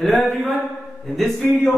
Hello everyone, in this video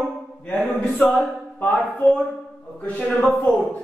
we are going to solve part 4 of question number 4.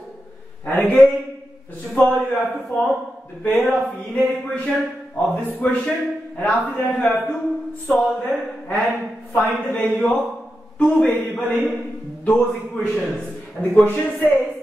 And again, first of all you have to form the pair of linear equation of this question and after that you have to solve them and find the value of two variable in those equations. And the question says,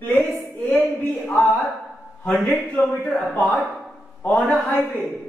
place A and B are 100 km apart on a highway.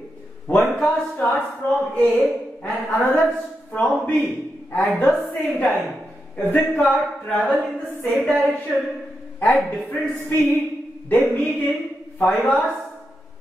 One car starts from A and another from B at the same time. If the car travel in the same direction at different speed, they meet in 5 hours.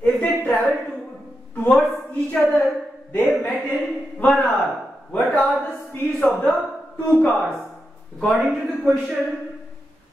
If they travel to, towards each other, they met in 1 hour. What are the speeds of the two cars? According to the question,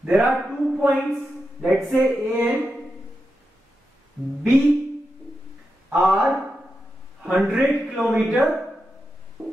there are two points, let's say A and B are 100 kilometer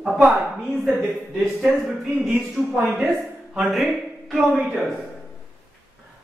apart means the distance between these two points is 100 kilometers.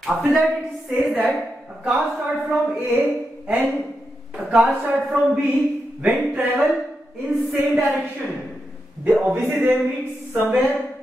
After that it says that a car start from A and a car start from B when travel in same direction. They obviously they meet somewhere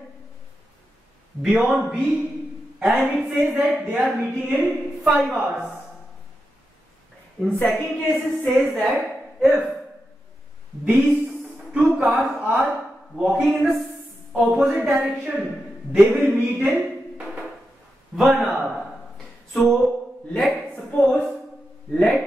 beyond B and it says that they are meeting in 5 hours. In second case it says that if these cars are walking in the opposite direction, they will meet in 1 hour. So let suppose let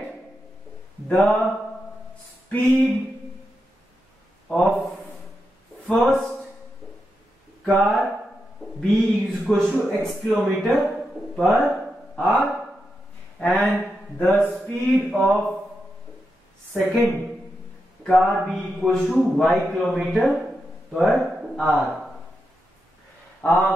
the speed of first car be equals to x kilometer per hour and the speed of second का be equal to Y kilometre per hour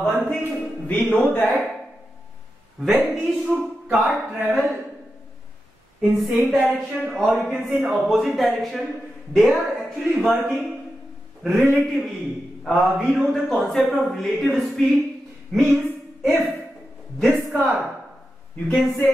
one thing we know that when the should car travel in same direction और you can say in opposite direction they are actually working relatively we know the concept of relative speed means if this car you can say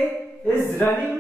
is running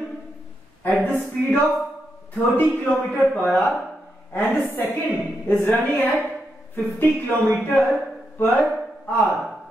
at the speed of 30 km per hour and the second is running at 50 km per hour.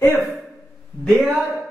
If they are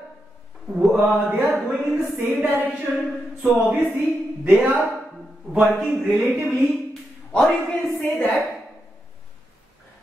uh, they are going in the same direction, so obviously they are working relatively, or you can say that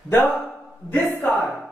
the this car,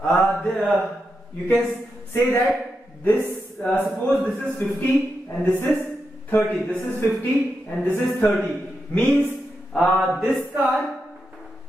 uh, the uh, you can say that this uh, suppose this is 50 and this is 30 this is 50 and this is 30 means uh, this car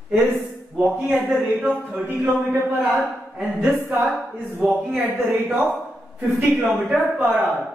is walking at the rate of 30 km per hour and this car is walking at the rate of 50 km per hour.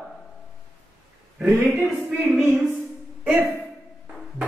Relative speed means if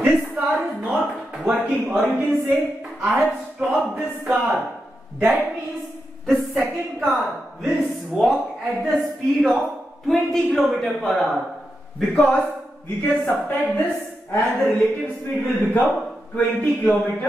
this car is not working or you can say I have stopped this car that means the second car will walk at the speed of 20 km per hour because we can subtract this and the relative speed will become 20 km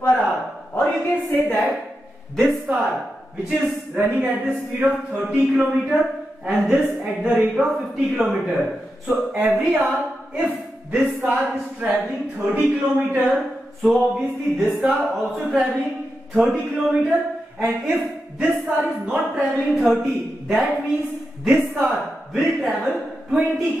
per hour. Or you can say that this car which is running at the speed of 30 km and this at the rate of 50 km so every hour if this car is traveling 30 km so obviously this car also traveling 30 km and if this car is not traveling 30 that means this car will travel 20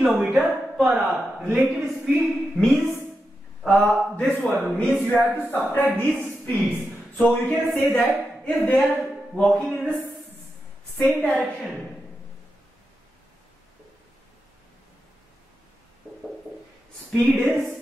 km per hour. Relative speed means uh, this one means you have to subtract these speeds. So you can say that if they are walking in the same direction, speed is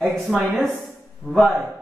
x minus y.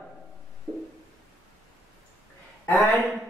And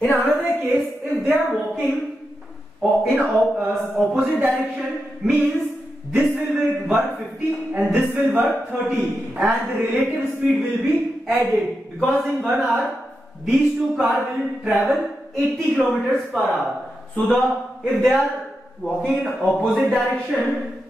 in another case, if they are walking in uh, opposite direction means this will work 50 and this will work 30 and the relative speed will be added. Because in 1 hour these two cars will travel 80 kilometers per hour. So the if they are walking in opposite direction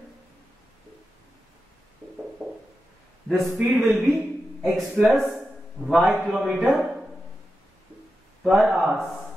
the speed will be x plus y kilometer per hour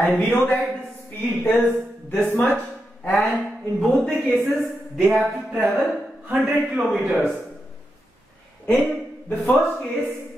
and we know that the speed is this much and in both the cases they have to travel 100 kilometers In the first case,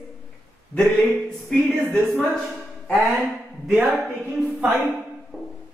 the speed is this much and they are taking 5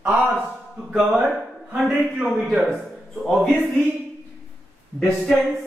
hours to cover 100 kilometers. So obviously distance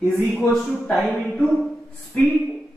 is equals to time into speed.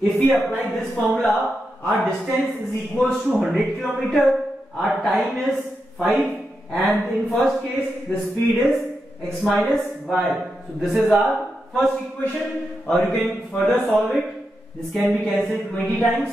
If we apply this formula, our distance is equals to 100 kilometer, our time is 5 and in first case the speed is x minus y. So this is our first equation or you can further solve it. This can be cancelled 20 times.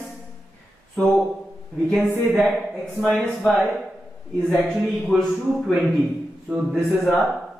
So we can say that x minus y is actually equals to 20. So this is our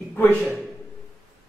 equation.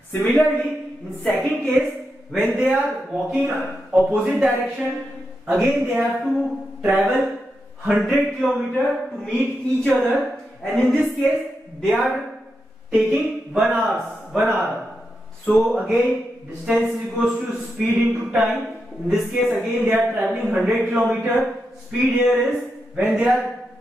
Similarly, in second case, when they are walking opposite direction, again they have to travel 100 kilometer to meet each other. And in this case they are taking 1 hours 1 hour. So again distance is equals to speed into time. In this case again they are traveling 100 kilometer. Speed here is when they are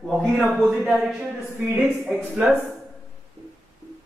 walking in opposite direction the speed is x plus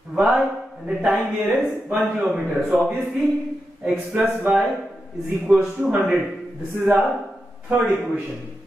y and the time here is 1 kilometer. So obviously x plus y is equals to 100 this is our third equation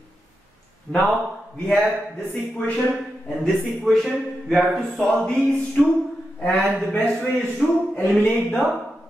now we have this equation and this equation we have to solve these two and the best way is to eliminate the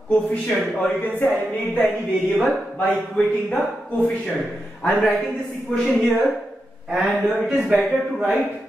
coefficient or you can say eliminate the any variable by equating the coefficient. I am writing this equation here and uh, it is better to write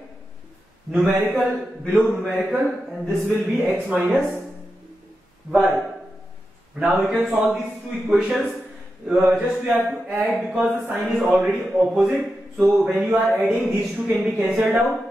numerical below numerical and this will be x minus y. Now you can solve these two equations uh, just we have to add because the sign is already opposite. So when you are adding these two can be cancelled out.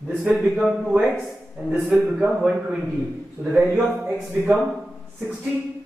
This will become 2x and this will become 120 so the value of x become 60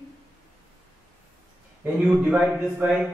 and you divide this by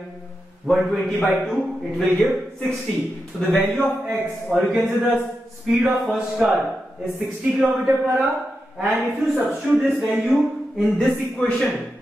120 by 2 it will give 60 so the value of x or you can say the speed of first car is 60 km per hour. And if you substitute this value in this equation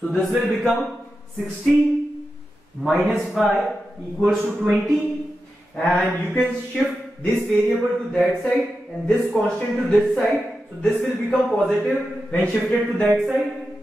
so this will become 60 minus y equals to 20 and you can shift this variable to that side and this constant to this side. So this will become positive when shifted to that side.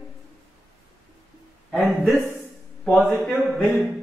And this positive will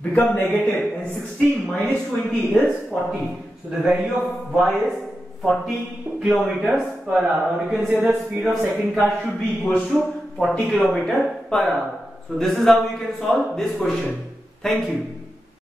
become negative. And 60 minus 20 is 40. So the value of y is 40 kilometers per hour. Or you can say the speed of second car should be equals to 40 kilometer per hour. So this is how you can solve this question. Thank you.